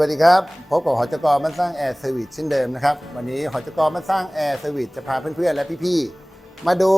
วัสดีครับ พบกับหอจกรมันสร้างแอร์เซอร์วิสเช่นเดิมนะครับ วันนี้หอจกรมันสร้างแอร์เซอร์วิสจะพาเพื่อนๆ และพี่ๆ มาดู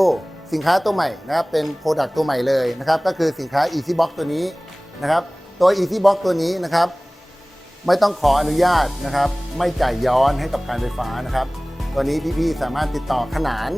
สินค้าตัวใหม่นะครับ เป็นโปรดักต์ตัวใหม่เลยนะครับ ก็คือสินค้า Easy Box ตัวนี้นะครับ ตัว Easy Box ตัวนี้นะครับ ไม่ต้องขออนุญาตนะครับ ไม่จ่ายย้อนให้กับการไฟฟ้านะครับ ตัวนี้พี่ๆ สามารถติดต่อขนาน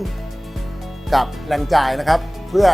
กับแรงจ่ายนะครับ เพื่อ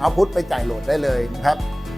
เอาพุทไปจ่ายโหลดได้เลยนะครับ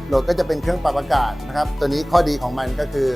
โหลดก็จะเป็นเครื่องปรับอากาศนะครับ ตัวนี้ข้อดีของมันก็คือ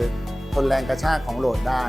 ทนแรงกระชากของโหลดได้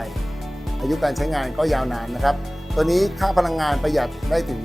อายุการใช้งานก็ยาวนานนะครับ ตัวนี้ค่าพลังงานประหยัดได้ถึง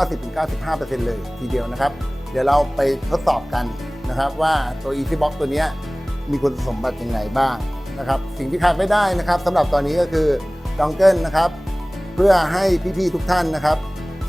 90-95%เลยทีเดียวนะครับ เดี๋ยวเราไปทดสอบกันนะครับ ว่าตัว Easy Box ตัวนี้มีคุณสมบัติอยังไงบ้างนะครับ สิ่งที่ขาดไม่ได้นะครับสำหรับตอนนี้ก็คือดองเกิลนะครับ เพื่อให้พี่ๆทุกท่านนะครับ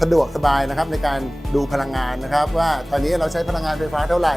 สะดวกสบายนะครับในการดูพลังงานนะครับ ว่าตอนนี้เราใช้พลังงานไฟฟ้าเท่าไหร่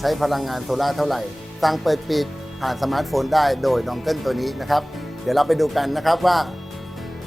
ใช้พลังงานโซลาร์เท่าไหร่สั่งเปิดปิด ผ่านสมาร์ทโฟนได้โดยดองเกิลตัวนี้นะครับ เดี๋ยวเราไปดูกันนะครับว่า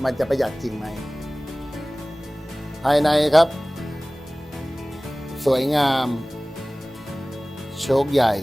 มันจะประหยัดจริงไหม ภายในครับ สวยงาม โชคใหญ่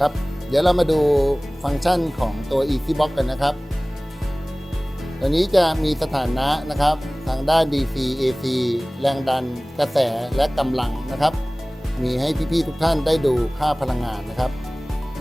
ครับ เดี๋ยวเรามาดูฟังก์ชันของตัว Easy Box กันนะครับ ตัวนี้จะมีสถานะนะครับ ทางด้าน DC AC แรงดันกระแสและกำลังนะครับ มีให้พี่ๆทุกท่านได้ดูค่าพลังงานนะครับ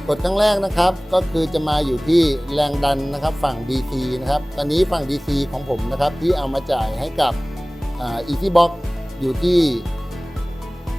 กดครั้งแรกนะครับก็คือจะมาอยู่ที่แรงดันนะครับฝั่ง DC นะครับ ตอนนี้ฝั่ง DC ของผมนะครับที่เอามาจ่ายให้กับอ่า Easy Box อยู่ที่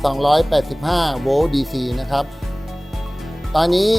285 โวลต์ DC นะครับ ตอนนี้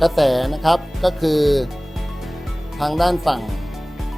กระแสนะครับก็คือทางด้านฝั่ง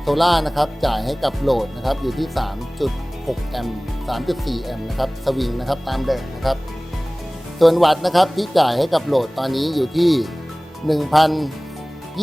โซล่านะครับจ่ายให้กับโหลดนะครับอยู่ที่ 3.6 แอมป์ 3.4 แอมป์นะครับสวิงนะครับตามแดดนะครับ ส่วนวัตต์นะครับที่จ่ายให้กับโหลดตอนนี้อยู่ที่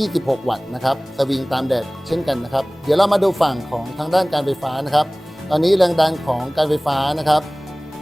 1,026 วัตต์นะครับสวิงตามแดดเช่นกันนะครับ เดี๋ยวเรามาดูฝั่งของทางด้านการไฟฟ้านะครับ ตอนนี้แรงดันของการไฟฟ้านะครับ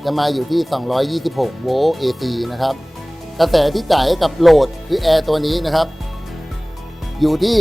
จะมาอยู่ที่ 226 โวลต์ AC นะครับกระแสที่จ่ายให้กับโหลดคือแอร์ตัวนี้นะครับ อยู่ที่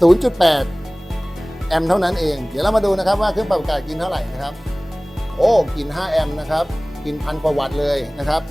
0.8 แอมป์เท่านั้นเอง เดี๋ยวเรามาดูนะครับว่าเครื่องปรับอากาศกินเท่าไหร่นะครับ โอ้กิน 5 แอมป์นะครับ กินพันกว่าวัตต์เลยนะครับ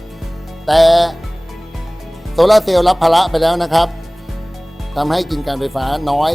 แต่โซลาเซลล์รับภาระไปแล้วนะครับทำให้กินการไฟฟ้าน้อย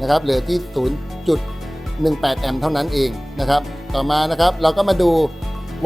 นะครับเหลือที่ 0.18 แอมป์เท่านั้นเองนะครับ ต่อมานะครับเราก็มาดู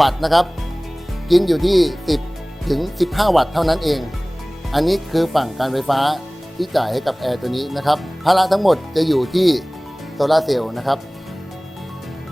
วัตต์นะครับ กินอยู่ที่ 10 ถึง 15 วัตต์เท่านั้นเอง อันนี้คือฝั่งการไฟฟ้า ที่จ่ายให้กับแอร์ตัวนี้นะครับภาระทั้งหมดจะอยู่ที่โซลาเซลล์นะครับ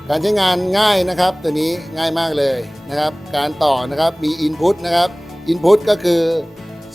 การใช้งานง่ายนะครับตัวนี้ง่ายมากเลยนะครับ การต่อนะครับมี Input นะครับ Input ก็คือ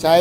ใช้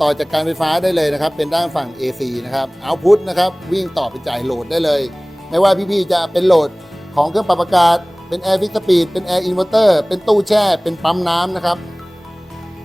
ต่อจากการไฟฟ้าได้เลยนะครับ เป็นด้านฝั่ง AC นะครับ Output นะครับวิ่งต่อไปจ่ายโหลดได้เลย ไม่ว่าพี่ๆจะเป็นโหลดของเครื่องปรับอากาศ เป็นแอร์ฟิกสปีดเป็นแอร์อินเวอร์เตอร์เป็นตู้แช่ เป็นปั๊มน้ำนะครับ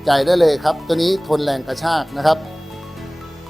จ่ายได้เลยครับ ตัวนี้ทนแรงกระชากนะครับ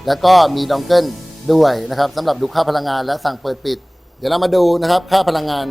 แล้วก็มีดองเกิลด้วยนะครับสำหรับดูค่าพลังงานและสั่งเปิดปิด เดี๋ยวเรามาดูนะครับค่าพลังงาน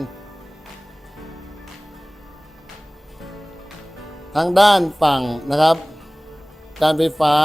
ทางด้านฝั่งนะครับ การไฟฟ้า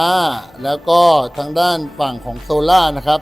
แล้วก็ทางด้านฝั่งของโซล่าร์นะครับ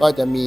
ก็จะมี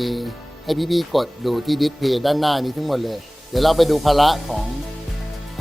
ให้พี่ๆกดดูที่ดิสเพย์ด้านหน้านี้ทั้งหมดเลย เดี๋ยวเราไปดูภาระของ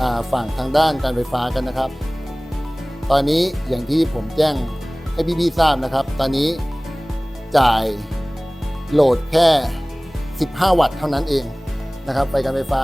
อฝั่งทางด้านการไฟฟ้ากันนะครับ ตอนนี้อย่างที่ผมแจ้งให้พี่ๆทราบนะครับ ตอนนี้ จ่ายโหลดแค่ 15 วัตต์เท่านั้นเองนะครับไฟการไฟฟ้า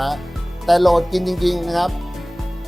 แต่โหลดกินจริง ๆ นะครับ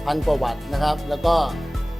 พันกว่าวัตต์นะครับ แล้วก็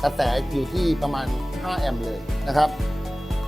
กระแสอยู่ที่ประมาณ 5 แอมป์เลยนะครับ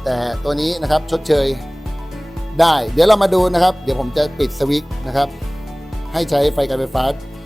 แต่ตัวนี้นะครับชดเชยได้ เดี๋ยวเรามาดูนะครับ เดี๋ยวผมจะปิดสวิตช์นะครับ ให้ใช้ไฟการไฟฟ้า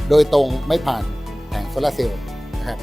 โดยตรงไม่ผ่านแผงโซลาเซลล์นะครับ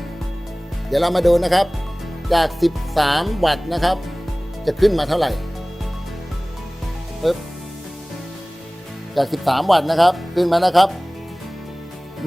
เดี๋ยวเรามาดูนะครับ จาก 13 วัตต์นะครับ จะขึ้นมาเท่าไหร่ จาก 13 วัตต์นะครับ ขึ้นมานะครับ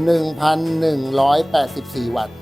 1,184 วัตต์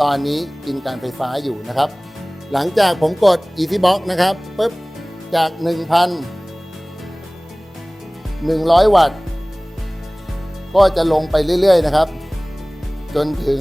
ตอนนี้กินการไฟฟ้าอยู่นะครับ หลังจากผมกด Easy Box นะครับปึ๊บจาก 1,100 วัตต์ ก็จะลงไปเรื่อย ๆ นะครับ จนถึง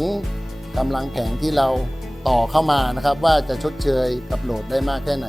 กำลังแผงที่เราต่อเข้ามานะครับ ว่าจะชดเชยกับโหลดได้มากแค่ไหน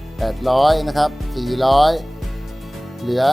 800 นะครับ 400 เหลือ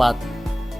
วัตต์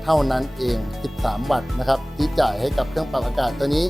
เท่านั้นเอง 13 วัตต์นะครับ ที่จ่ายให้กับเครื่องปรับอากาศตัวนี้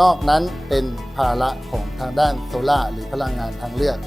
นอกนั้นเป็นภาระของทางด้านโซล่าหรือพลังงานทางเลือก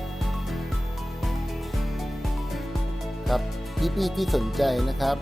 ครับพี่ๆที่สนใจนะครับ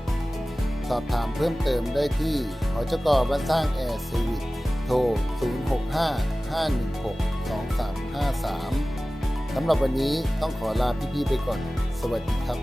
สอบถามเพิ่มเติมได้ที่หจกบ้านสร้างแอร์เซอร์วิสโทร 065-516-2353สำหรับวันนี้ต้องขอลาพี่ๆไปก่อน สวัสดีครับ